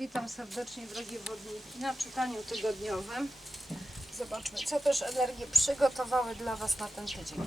Witam serdecznie drogie wodniki na czytaniu tygodniowym. Zobaczmy, co też energie przygotowały dla Was na ten tydzień.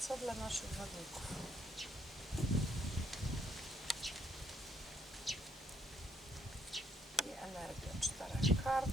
Co dla naszych wodników? I energia czterech kart.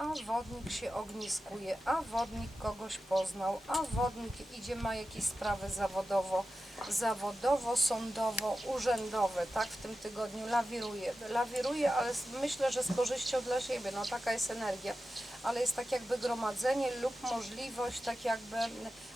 a wodnik się ogniskuje, a wodnik kogoś poznał, a wodnik idzie, ma jakieś sprawy zawodowo, zawodowo, sądowo, urzędowe, tak w tym tygodniu lawiruje, lawiruje, ale myślę, że z korzyścią dla siebie, no taka jest energia, ale jest tak jakby gromadzenie lub możliwość tak jakby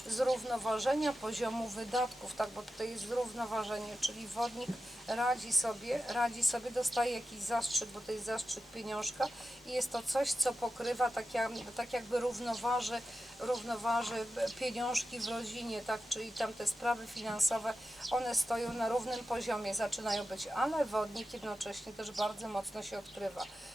zrównoważenia poziomu wydatków, tak, bo tutaj jest zrównoważenie, czyli wodnik radzi sobie, radzi sobie, dostaje jakiś zastrzyk, bo to jest zastrzyk pieniążka i jest to coś, co pokrywa tak, jak, tak jakby równoważy, równoważy pieniążki w rodzinie, tak, czyli tam te sprawy finansowe, one stoją na równym poziomie, zaczynają być, ale wodnik jednocześnie też bardzo mocno się odkrywa.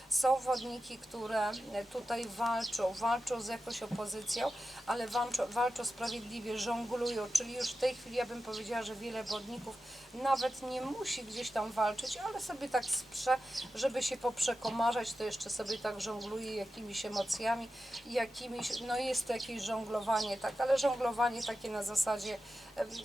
Są wodniki, które tutaj walczą, walczą z jakąś opozycją, ale walczą, walczą sprawiedliwie, żonglują, czyli już w tej chwili ja bym powiedziała, że wiele wodników nawet nie musi gdzieś tam walczyć, ale sobie tak sprze, żeby się poprzekomarzać, to jeszcze sobie tak żongluje jakimiś emocjami, jakimiś, no jest to jakieś żonglowanie, tak, ale żonglowanie takie na zasadzie,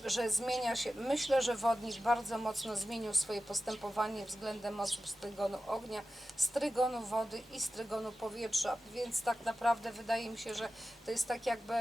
że zmienia się, myślę, że wodnik bardzo mocno zmienił swoje postępowanie względem osób z trygonu ognia, z trygonu wody i z trygonu powietrza, więc tak naprawdę wydaje mi się, że to jest tak jakby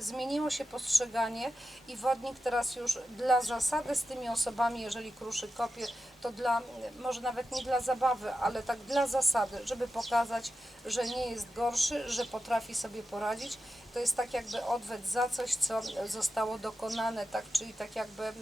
zmieniło się postrzeganie i wodnik teraz już dla zasady z tymi osobami, jeżeli kruszy kopie, to dla, może nawet nie dla zabawy, ale tak dla zasady, żeby pokazać, że nie jest gorszy, że potrafi sobie poradzić. To jest tak jakby odwet za coś, co zostało dokonane, tak, czyli tak jakby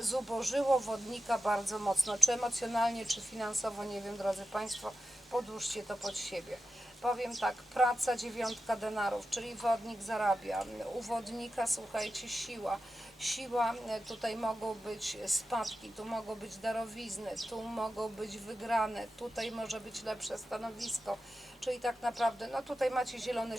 zubożyło wodnika bardzo mocno, czy emocjonalnie, czy finansowo, nie wiem, drodzy Państwo, podłóżcie to pod siebie. Powiem tak, praca dziewiątka denarów, czyli wodnik zarabia. U wodnika, słuchajcie, siła. Siła, e, tutaj mogą być spadki, tu mogą być darowizny, tu mogą być wygrane, tutaj może być lepsze stanowisko. Czyli tak naprawdę, no tutaj macie zielone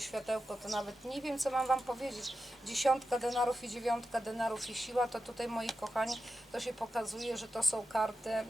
światełko, to nawet nie wiem, co mam Wam powiedzieć. Dziesiątka denarów i dziewiątka denarów i siła, to tutaj, moi kochani, to się pokazuje, że to są karty, e,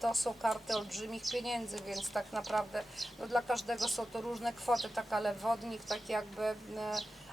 to są karty olbrzymich pieniędzy, więc tak naprawdę, no dla każdego są to różne kwoty, tak, ale wodnik tak jakby... e,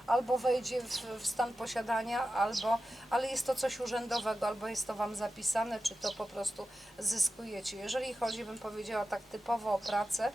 albo wejdzie w, w stan posiadania, albo, ale jest to coś urzędowego, albo jest to Wam zapisane, czy to po prostu zyskujecie. Jeżeli chodzi, bym powiedziała tak typowo o pracę,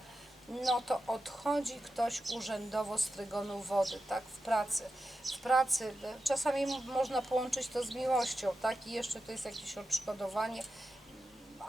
no to odchodzi ktoś urzędowo z trygonu wody, tak, w pracy. W pracy e, czasami można połączyć to z miłością, tak, i jeszcze to jest jakieś odszkodowanie,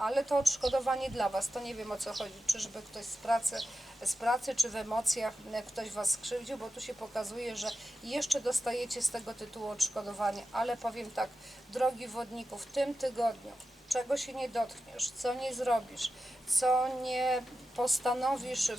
ale to odszkodowanie dla Was, to nie wiem o co chodzi, czyżby ktoś z pracy, z pracy czy w emocjach e, ktoś Was skrzywdził, bo tu się pokazuje, że jeszcze dostajecie z tego tytułu odszkodowanie, ale powiem tak, drogi wodniku, w tym tygodniu, czego się nie dotkniesz, co nie zrobisz, co nie postanowisz, e,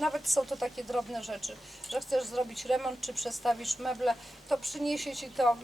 nawet są to takie drobne rzeczy, że chcesz zrobić remont, czy przestawisz meble, to przyniesie Ci to e,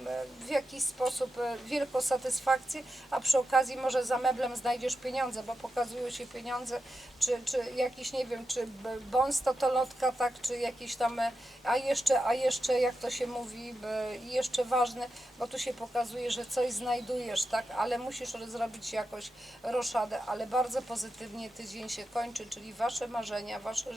w jakiś sposób e, wielką satysfakcję, a przy okazji może za meblem znajdziesz pieniądze, bo pokazują się pieniądze, czy, czy jakiś, nie wiem, czy b- bons totolotka, tak, czy jakiś tam, a jeszcze, a jeszcze, jak to się mówi, jeszcze ważne, bo tu się pokazuje, że coś znajdujesz, tak, ale musisz zrobić jakoś roszadę, ale bardzo pozytywnie tydzień się kończy, czyli Wasze marzenia, Wasze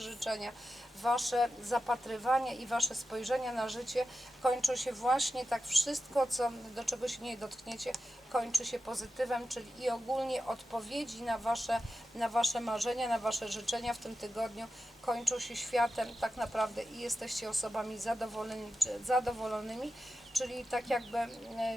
życzenia, Wasze zapatrywanie i Wasze spojrzenia na życie kończą się właśnie tak wszystko, co, do czego się nie dotkniecie, kończy się pozytywem, czyli i ogólnie odpowiedzi na wasze, na wasze marzenia, na Wasze życzenia w tym tygodniu kończą się światem. Tak naprawdę i jesteście osobami zadowoleni, czy zadowolonymi, czyli tak jakby e,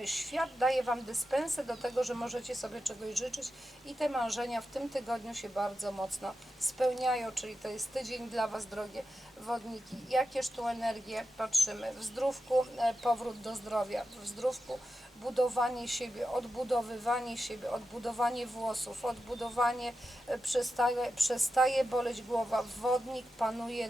świat daje Wam dyspensę do tego, że możecie sobie czegoś życzyć i te marzenia w tym tygodniu się bardzo mocno spełniają, czyli to jest tydzień dla Was, drogie wodniki. Jakież tu energie patrzymy? W zdrówku e, powrót do zdrowia, w zdrówku budowanie siebie, odbudowywanie siebie, odbudowanie włosów, odbudowanie, e, przestaje, przestaje boleć głowa, wodnik panuje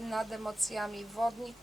nad emocjami, wodnik,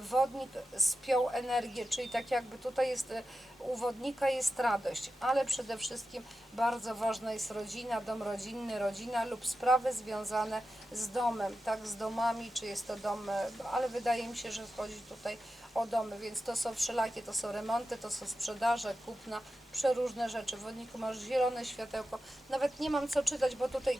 wodnik spiął energię, czyli tak jakby tutaj jest, e, u wodnika jest radość, ale przede wszystkim bardzo ważna jest rodzina, dom rodzinny, rodzina lub sprawy związane z domem, tak, z domami, czy jest to dom e, ale wydaje mi się, że chodzi tutaj o domy, więc to są wszelakie, to są remonty, to są sprzedaże, kupna, przeróżne rzeczy. W wodniku masz zielone światełko, nawet nie mam co czytać, bo tutaj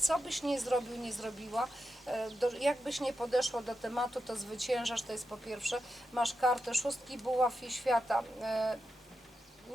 co byś nie zrobił, nie zrobiła, e, jakbyś nie podeszło do tematu, to zwyciężasz, to jest po pierwsze, masz kartę szóstki buław i świata, e,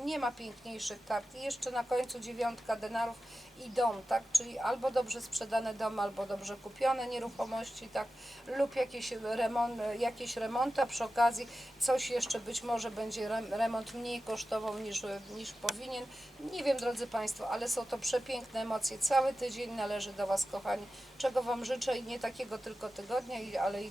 nie ma piękniejszych kart. I jeszcze na końcu dziewiątka denarów i dom, tak? Czyli albo dobrze sprzedane domy, albo dobrze kupione nieruchomości, tak? Lub jakieś, remont, jakieś remonty, a przy okazji coś jeszcze być może będzie rem- remont mniej kosztował niż, niż powinien. Nie wiem, drodzy Państwo, ale są to przepiękne emocje. Cały tydzień należy do Was, kochani. Czego Wam życzę i nie takiego tylko tygodnia, ale i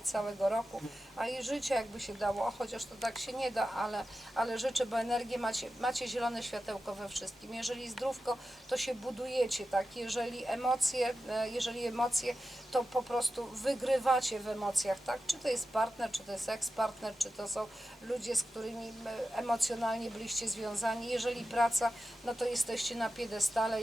całego roku, a i życia jakby się dało, chociaż to tak się nie da, ale, ale życzę, bo energię macie, macie zielone światełko we wszystkim. Jeżeli zdrówko, to się budujecie, tak? Jeżeli emocje, e, jeżeli emocje, to po prostu wygrywacie w emocjach, tak? Czy to jest partner, czy to jest eks-partner, czy to są ludzie, z którymi emocjonalnie byliście związani. Jeżeli praca, no to jesteście na piedestale,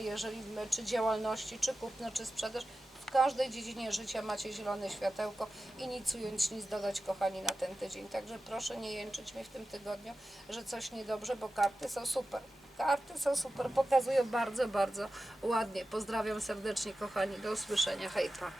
jeżeli czy działalności, czy kupno, czy sprzedaż, każdej dziedzinie życia macie zielone światełko i nic ująć, nic dodać, kochani, na ten tydzień. Także proszę nie jęczyć mi w tym tygodniu, że coś niedobrze, bo karty są super. Karty są super, pokazują bardzo, bardzo ładnie. Pozdrawiam serdecznie, kochani. Do usłyszenia. Hejpa.